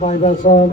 ਬਾਈਬਾ ਸਾਹਿਬ,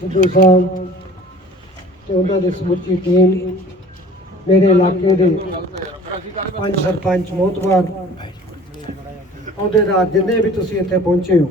ਸਿੱਧੂ ਸਾਹਿਬ ਤੇ ਉਹਨਾਂ ਦੀ ਸਮੁੱਚੀ ਟੀਮ ਮੇਰੇ ਇਲਾਕੇ ਦੇ ਪੰਜ ਸਰਪੰਚ ਮੋਤਬਾਰ ਅਹੁਦੇਦਾਰ ਜਿੰਨੇ ਵੀ ਤੁਸੀਂ ਇੱਥੇ ਪਹੁੰਚੇ ਹੋ,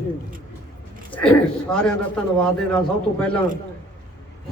ਸਾਰਿਆਂ ਦਾ ਧੰਨਵਾਦ ਦੇ ਨਾਲ ਸਭ ਤੋਂ ਪਹਿਲਾਂ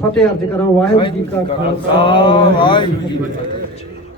ਫਤਿਹ ਅਰਜ ਕਰਾਂ, ਵਾਹਿਗੁਰੂ ਜੀ ਕਾ ਖਾਲਸਾ, ਵਾਹਿਗੁਰੂ ਜੀ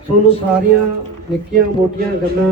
ਤੁਹਾਨੂੰ ਸਾਰੀਆਂ ਨਿੱਕੀਆਂ ਮੋਟੀਆਂ ਗੱਲਾਂ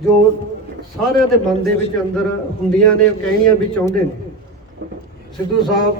ਜੋ ਸਾਰਿਆਂ ਦੇ ਮਨ ਦੇ ਵਿੱਚ ਅੰਦਰ ਹੁੰਦੀਆਂ ਨੇ, ਉਹ ਕਹਿਣੀਆਂ ਵੀ ਚਾਹੁੰਦੇ ਨੇ। ਸਿੱਧੂ ਸਾਹਿਬ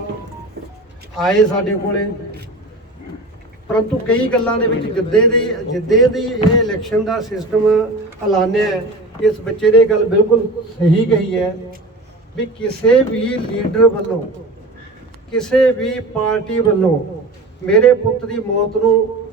ਆਏ ਸਾਡੇ ਕੋਲੇ, ਪਰੰਤੂ ਕਈ ਗੱਲਾਂ ਦੇ ਵਿੱਚ ਜਿੱਦੇ ਦੀ ਜਿੱਦੇ ਦੀ ਇਹ ਇਲੈਕਸ਼ਨ ਦਾ ਸਿਸਟਮ ਐਲਾਨਿਆ ਇਸ ਬੱਚੇ ਨੇ ਇਹ ਗੱਲ ਬਿਲਕੁਲ ਸਹੀ ਕਹੀ ਹੈ ਵੀ ਕਿਸੇ ਵੀ ਲੀਡਰ ਵੱਲੋਂ, ਕਿਸੇ ਵੀ ਪਾਰਟੀ ਵੱਲੋਂ ਮੇਰੇ ਪੁੱਤ ਦੀ ਮੌਤ ਨੂੰ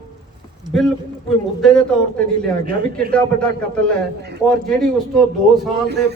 ਬਿਲ ਕੋਈ ਮੁੱਦੇ ਦੇ ਤੌਰ ਤੇ ਨਹੀਂ ਲਿਆ ਗਿਆ ਵੀ ਕਿੱਡਾ ਵੱਡਾ ਕਤਲ ਹੈ। ਔਰ ਜਿਹੜੀ ਉਸ ਤੋਂ 2 ਸਾਲ ਦੇ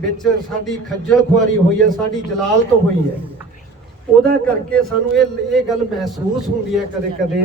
ਵਿੱਚ ਸਾਡੀ ਖੱਜਲ ਖੁਆਰੀ ਹੋਈ ਹੈ, ਸਾਡੀ ਜਲਾਲਤ ਹੋਈ ਹੈ, ਉਹਦਾ ਕਰਕੇ ਸਾਨੂੰ ਇਹ ਇਹ ਗੱਲ ਮਹਿਸੂਸ ਹੁੰਦੀ ਹੈ ਕਦੇ ਕਦੇ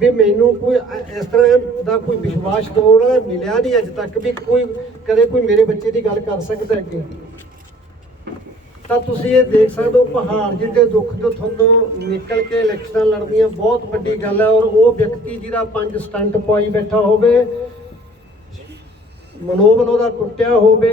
ਵੀ ਮੈਨੂੰ ਕੋਈ ਇਸ ਤਰ੍ਹਾਂ ਦਾ ਕੋਈ ਵਿਸ਼ਵਾਸ ਦੌੜ ਮਿਲਿਆ ਨਹੀਂ ਅੱਜ ਤੱਕ ਵੀ ਕੋਈ ਕਦੇ ਕੋਈ ਮੇਰੇ ਬੱਚੇ ਦੀ ਗੱਲ ਕਰ ਸਕਦਾ ਅੱਗੇ ਤਾਂ ਤੁਸੀਂ ਇਹ ਦੇਖ ਸਕਦੇ ਹੋ, ਪਹਾੜ ਜਿਹਦੇ ਦੁੱਖ ਤੋਂ ਤੁਹਾਨੂੰ ਨਿਕਲ ਕੇ ਇਲੈਕਸ਼ਨਾਂ ਲੜਨੀਆਂ ਬਹੁਤ ਵੱਡੀ ਗੱਲ ਹੈ ਔਰ ਉਹ ਵਿਅਕਤੀ ਜਿਹਦਾ ਪੰਜ ਸਟੰਟ ਪਾਈ ਬੈਠਾ ਹੋਵੇ, ਮਨੋਬਲ ਉਹਦਾ ਟੁੱਟਿਆ ਹੋਵੇ,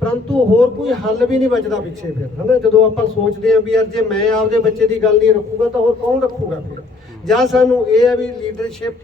ਪਰੰਤੂ ਹੋਰ ਕੋਈ ਹੱਲ ਵੀ ਨਹੀਂ ਬਚਦਾ ਪਿੱਛੇ ਫਿਰ, ਹਨਾ? ਜਦੋਂ ਆਪਾਂ ਸੋਚਦੇ ਹਾਂ ਵੀ ਯਾਰ ਜੇ ਮੈਂ ਆਪਦੇ ਬੱਚੇ ਦੀ ਗੱਲ ਨਹੀਂ ਰੱਖੂਗਾ ਤਾਂ ਹੋਰ ਕੌਣ ਰੱਖੂਗਾ ਫਿਰ? ਜਾਂ ਸਾਨੂੰ ਇਹ ਹੈ ਵੀ ਲੀਡਰਸ਼ਿਪ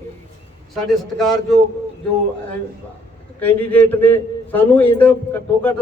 ਸਾਡੇ ਸਤਿਕਾਰ ਜੋ ਜੋ ਕੈਂਡੀਡੇਟ ਨੇ ਸਾਨੂੰ ਇਹਨਾਂ ਘੱਟੋ ਘੱਟ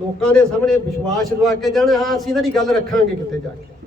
ਲੋਕਾਂ ਦੇ ਸਾਹਮਣੇ ਵਿਸ਼ਵਾਸ ਦਿਵਾ ਕੇ ਜਾਣ, ਹਾਂ, ਅਸੀਂ ਇਹਨਾਂ ਦੀ ਗੱਲ ਰੱਖਾਂਗੇ ਕਿਤੇ ਜਾ ਕੇ।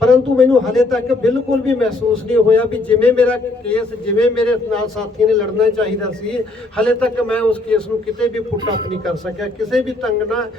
ਪਰੰਤੂ ਮੈਨੂੰ ਹਲੇ ਤੱਕ ਬਿਲਕੁਲ ਵੀ ਮਹਿਸੂਸ ਨਹੀਂ ਹੋਇਆ ਵੀ ਜਿਵੇਂ ਮੇਰਾ ਕੇਸ, ਜਿਵੇਂ ਮੇਰੇ ਨਾਲ ਸਾਥੀਆਂ ਨੇ ਲੜਨਾ ਚਾਹੀਦਾ ਸੀ, ਹਲੇ ਤੱਕ ਮੈਂ ਉਸ ਕੇਸ ਨੂੰ ਕਿਤੇ ਵੀ ਪੁੱਟ ਅਪ ਨਹੀਂ ਕਰ ਸਕਿਆ, ਕਿਸੇ ਵੀ ਤੰਗ ਨਾਲ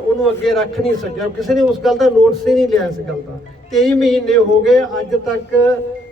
ਉਹਨੂੰ ਅੱਗੇ ਰੱਖ ਨਹੀਂ ਸਕਿਆ। ਕਿਸੇ ਨੇ ਉਸ ਗੱਲ ਦਾ ਨੋਟਿਸ ਹੀ ਨਹੀਂ ਲਿਆ ਇਸ ਗੱਲ ਦਾ। 23 ਮਹੀਨੇ ਹੋ ਗਏ, ਅੱਜ ਤੱਕ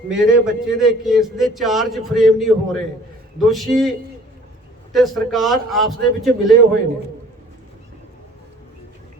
ਮੇਰੇ ਬੱਚੇ ਦੇ ਕੇਸ ਦੇ ਚਾਰਜ ਫਰੇਮ ਨਹੀਂ ਹੋ ਰਹੇ। ਦੋਸ਼ੀ ਤੇ ਸਰਕਾਰ ਆਪਸ ਦੇ ਵਿੱਚ ਮਿਲੇ ਹੋਏ ਨੇ।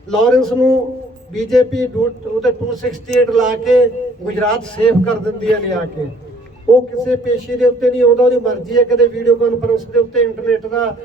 ਲਾਰੈਂਸ ਨੂੰ ਬੀਜੇਪੀ ਉਹਦੇ 268 ਲਾ ਕੇ ਗੁਜਰਾਤ ਸੇਫ ਕਰ ਦਿੰਦੀ ਹੈ ਲਿਆ ਕੇ। ਉਹ ਕਿਸੇ ਪੇਸ਼ੀ ਦੇ ਉੱਤੇ ਨਹੀਂ ਆਉਂਦਾ, ਉਹਦੀ ਮਰਜ਼ੀ ਹੈ, ਕਦੇ ਵੀਡੀਓ ਕਾਨਫਰੰਸ ਦੇ ਉੱਤੇ ਇੰਟਰਨੈਟ ਦਾ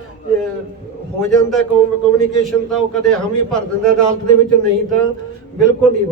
ਹੋ ਜਾਂਦਾ ਕਮਿਊਨੀਕੇਸ਼ਨ ਤਾਂ ਉਹ ਕਦੇ ਹਮ ਹੀ ਭਰ ਦਿੰਦਾ, ਅਦਾਲਤ ਦੇ ਵਿੱਚ ਨਹੀਂ ਤਾਂ ਬਿਲਕੁਲ ਨਹੀਂ।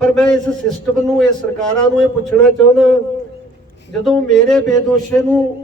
ਪਰ ਮੈਂ ਇਸ ਸਿਸਟਮ ਨੂੰ ਇਹ ਸਰਕਾਰਾਂ ਨੂੰ ਇਹ ਪੁੱਛਣਾ ਚਾਹੁੰਦਾ, ਜਦੋਂ ਮੇਰੇ ਬੇਦੋਸ਼ੇ ਨੂੰ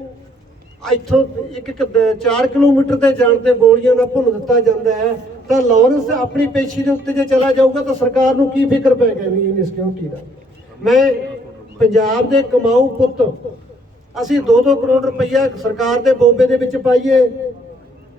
ਇੱਥੋਂ ਇੱਕ ਇੱਕ 4 ਕਿਲੋਮੀਟਰ ਤੇ ਜਾਣ ਤੇ ਗੋਲੀਆਂ ਨਾਲ ਭੁੰਨ ਦਿੱਤਾ ਜਾਂਦਾ ਹੈ। ਤਾਂ ਲਾਰੈਂਸ ਆਪਣੀ ਪੇਸ਼ੀ ਦੇ ਉੱਤੇ ਜੇ ਚਲਾ ਜਾਊਗਾ ਤਾਂ ਸਰਕਾਰ ਨੂੰ ਕੀ ਫਿਕਰ ਪੈ ਗਈ ਇਨ ਸਿਕਿਉਰਿਟੀ ਦਾ? ਮੈਂ ਪੰਜਾਬ ਦੇ ਕਮਾਊ ਪੁੱਤ, ਅਸੀਂ 2-2 ਕਰੋੜ ਰੁਪਈਆ ਸਰਕਾਰ ਦੇ ਬੋਬੇ ਦੇ ਵਿੱਚ ਪਾਈਏ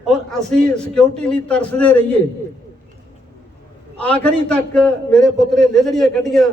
ਔਰ ਅਸੀਂ ਸਿਕਿਉਰਿਟੀ ਲਈ ਤਰਸਦੇ ਰਹੀਏ। ਆਖਰੀ ਤੱਕ ਮੇਰੇ ਪੁੱਤ ਨੇ ਲੇਜ਼ੜੀਆਂ ਕੱਢੀਆਂ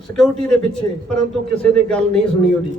ਸਿਕਿਉਰਿਟੀ ਦੇ ਪਿੱਛੇ, ਪਰੰਤੂ ਕਿਸੇ ਨੇ ਗੱਲ ਨਹੀਂ ਸੁਣੀ ਉਹਦੀ।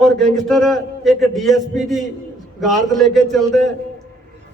ਔਰ ਗੈਂਗਸਟਰ ਇੱਕ ਡੀਐਸਪੀ ਦੀ ਗਾਰਦ ਲੈ ਕੇ ਚੱਲਦਾ,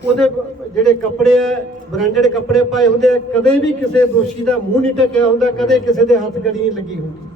ਉਹਦੇ ਜਿਹੜੇ ਕੱਪੜੇ ਆ ਬ੍ਰਾਂਡਡ ਕੱਪੜੇ ਪਾਏ ਹੁੰਦੇ ਆ, ਕਦੇ ਵੀ ਕਿਸੇ ਦੋਸ਼ੀ ਦਾ ਮੂੰਹ ਨਹੀਂ ਢੱਕਿਆ ਹੁੰਦਾ, ਕਦੇ ਕਿਸੇ ਦੇ ਹੱਥ ਗੜੀ ਨਹੀਂ ਲੱਗੀ ਹੁੰਦੀ।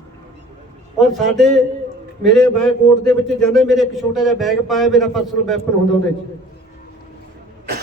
ਔਰ ਸਾਡੇ, ਮੇਰੇ ਮੈਂ ਕੋਰਟ ਦੇ ਵਿੱਚ ਜਾਂਦੇ ਮੇਰੇ ਇੱਕ ਛੋਟਾ ਜਿਹਾ ਬੈਗ ਪਾਇਆ, ਮੇਰਾ ਪਰਸਨਲ ਵੈਪਨ ਹੁੰਦਾ ਉਹਦੇ 'ਚ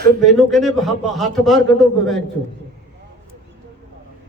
ਤੇ ਮੈਨੂੰ ਕਹਿੰਦੇ ਹੱਥ ਬਾਹਰ ਕੱਢੋ ਬੈਗ 'ਚੋਂ।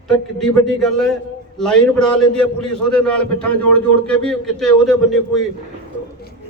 ਤਾਂ ਕਿੱਡੀ ਵੱਡੀ ਗੱਲ ਹੈ ਲਾਈਨ ਬਣਾ ਲੈਂਦੀ ਹੈ ਪੁਲਿਸ ਉਹਦੇ ਨਾਲ ਪਿੱਠਾਂ ਜੋੜ ਜੋੜ ਕੇ ਵੀ ਕਿਤੇ ਉਹਦੇ ਬੰਨੇ ਕੋਈ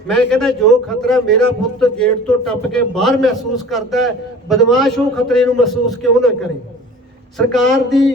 ਮੈਂ ਕਹਿੰਦਾ ਜੋ ਖਤਰਾ ਮੇਰਾ ਪੁੱਤ ਗੇਟ ਤੋਂ ਟੱਪ ਕੇ ਬਾਹਰ ਮਹਿਸੂਸ ਕਰਦਾ ਹੈ, ਬਦਮਾਸ਼ ਉਹ ਖਤਰੇ ਨੂੰ ਮਹਿਸੂਸ ਕਿਉਂ ਨਾ ਕਰੇ? ਸਰਕਾਰ ਦੀ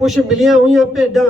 ਕੁਝ ਮਿਲੀਆਂ ਹੋਈਆਂ ਭੇਡਾਂ,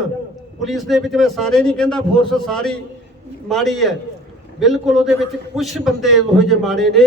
ਪੁਲਿਸ ਦੇ ਵਿੱਚ ਮੈਂ ਸਾਰੇ ਨਹੀਂ ਕਹਿੰਦਾ ਫੋਰਸ ਸਾਰੀ ਮਾੜੀ ਹੈ। ਬਿਲਕੁਲ ਉਹਦੇ ਵਿੱਚ ਕੁਝ ਬੰਦੇ ਇਹੋ ਜਿਹੇ ਮਾੜੇ ਨੇ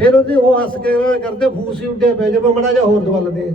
ਫਿਰ ਉਹਦੇ ਉਹ ਹੱਸ ਕੇ ਨਾ ਕਰਦੇ, ਫੂਸੀ ਉੱਡੇ ਪੈ ਜਾ ਮੜਾ ਜਾ ਹੋਰ ਦਵਲ ਦੇ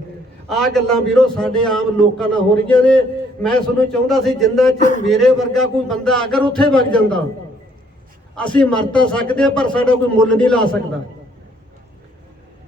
ਆ ਗੱਲਾਂ ਵੀਰੋ ਸਾਡੇ ਆਮ ਲੋਕਾਂ ਨਾਲ ਹੋ ਰਹੀਆਂ ਨੇ। ਮੈਂ ਤੁਹਾਨੂੰ ਚਾਹੁੰਦਾ ਸੀ ਜਿੰਨਾ ਚਿਰ ਮੇਰੇ ਵਰਗਾ ਕੋਈ ਬੰਦਾ ਅਗਰ ਉੱਥੇ ਵਗ ਜਾਂਦਾ, ਅਸੀਂ ਮਰ ਤਾਂ ਸਕਦੇ ਹਾਂ, ਪਰ ਸਾਡਾ ਕੋਈ ਮੁੱਲ ਨਹੀਂ ਲਾ ਸਕਦਾ।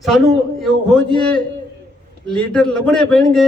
ਸਾਨੂੰ ਇਹੋ ਜਿਹੇ ਲੀਡਰ ਲੱਭਣੇ ਪੈਣਗੇ,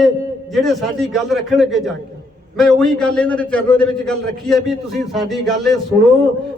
ਜਿਹੜੇ ਸਾਡੀ ਗੱਲ ਰੱਖਣ ਅੱਗੇ ਜਾ ਕੇ। ਮੈਂ ਉਹੀ ਗੱਲ ਇਹਨਾਂ ਦੇ ਚਰਨਾਂ ਦੇ ਵਿੱਚ ਗੱਲ ਰੱਖੀ ਹੈ ਵੀ ਤੁਸੀਂ ਸਾਡੀ ਗੱਲ ਇਹ ਸੁਣੋ।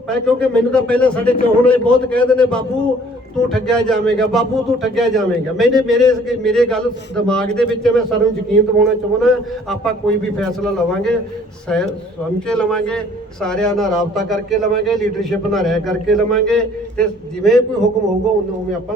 ਮੈਂ ਕਿਉਂਕਿ ਮੈਨੂੰ ਤਾਂ ਪਹਿਲਾਂ ਸਾਡੇ ਚਾਹਣ ਵਾਲੇ ਬਹੁਤ ਕਹਿੰਦੇ ਨੇ, ਬਾਪੂ ਤੂੰ ਠੱਗਿਆ ਜਾਵੇਂਗਾ, ਬਾਪੂ ਤੂੰ ਠੱਗਿਆ ਜਾਵੇਂਗਾ। ਮੈਨੇ ਮੇਰੇ ਮੇਰੇ ਗੱਲ ਦਿਮਾਗ ਦੇ ਵਿੱਚ ਮੈਂ ਸਾਰਿਆਂ ਨੂੰ ਯਕੀਨ ਦਿਵਾਉਣਾ ਚਾਹੁੰਦਾ, ਆਪਾਂ ਕੋਈ ਵੀ ਫੈਸਲਾ ਲਵਾਂਗੇ, ਸਹਿ ਸਮਝ ਕੇ ਲਵਾਂਗੇ, ਸਾਰਿਆਂ ਨਾਲ ਰਾਬਤਾ ਕਰਕੇ ਲਵਾਂਗੇ ਲੀਡਰਸ਼ਿਪ ਨਾਲ ਰਹਿ ਕਰਕੇ ਲਵਾਂਗੇ, ਤੇ ਜਿਵੇਂ ਕੋਈ ਹੁਕਮ ਹੋਊਗਾ, ਉਵੇਂ ਉਵੇਂ ਆਪਾਂ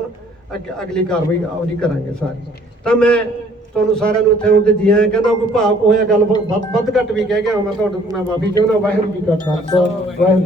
ਅੱਗੇ- ਅਗਲੀ ਕਾਰਵਾਈ ਆਪਦੀ ਕਰਾਂਗੇ ਸਾਰੇ। ਤਾਂ ਮੈਂ ਤੁਹਾਨੂੰ ਸਾਰਿਆਂ ਨੂੰ ਇੱਥੇ ਹੁੰਦੇ ਜੀ ਆਇਆਂ ਕਹਿੰਦਾ, ਕੋਈ ਭਾਵਕ ਹੋਇਆ ਗੱਲ ਵੱਧ ਵੱਧ ਘੱਟ ਵੀ ਕਹਿ ਗਿਆ ਮੈਂ ਤੁਹਾਡੇ ਤੋਂ ਮੈਂ ਮਾਫੀ ਚਾਹੁੰਦਾ, ਵਾਹਿਗੁਰੂ ਜੀ ਕਾ ਖਾਲਸਾ, ਵਾਹਿਗੁਰੂ